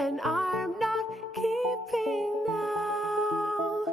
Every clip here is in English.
and I'm not keeping now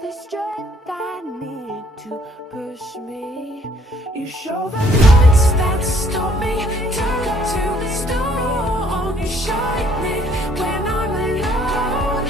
the strength I need to push me. You show the lights that stop me, turn to stone. You shine me when I'm alone,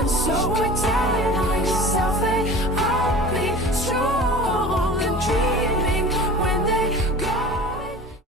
and so it's.